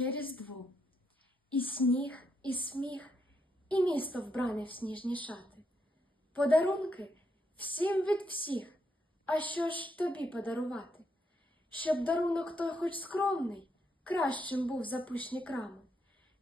вже різдво, і сніг, і сміх, і місто вбране в сніжні шати. Подарунки всім від всіх. А що ж тобі подарувати? Щоб дарунок той хоч скромний, кращим був за пишні крами,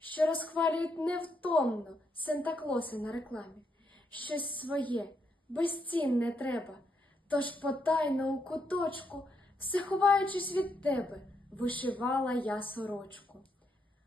що розхвалюють невтомно Санта-Клоси на рекламі. Щось своє, безцінне треба, тож потайно у куточку, все ховаючись від тебе, вишивала я сорочку.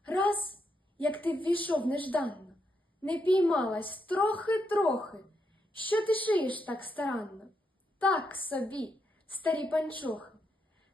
Раз, як ти ввійшов нежданно, не піймалась трохи-трохи, що ти шиєш так старанно? Так собі, старі панчохи.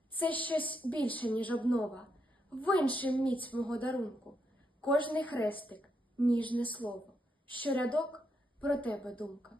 Це щось більше, ніж обнова, в іншим міць мого дарунку. Кожний хрестик, ніжне слово, що рядок про тебе думка.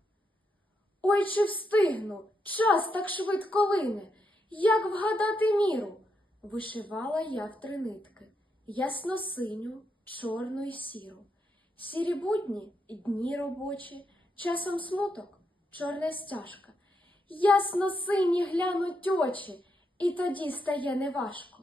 Ой, чи встигну, час так швидко лине, як вгадати міру? Вишивала я в три нитки, ясно-синю, чорну й сіру. Сірі будні і дні робочі, часом смуток, чорна стяжка. Ясно сині глянуть очі, і тоді стає неважко.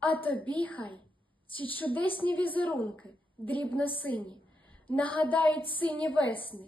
А тобі хай ці чудесні візерунки, дрібно сині, нагадають сині весни,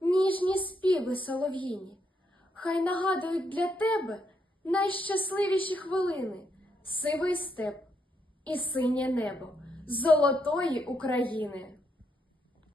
ніжні співи солов'їні. Хай нагадують для тебе найщасливіші хвилини, сивий степ і синє небо золотої України.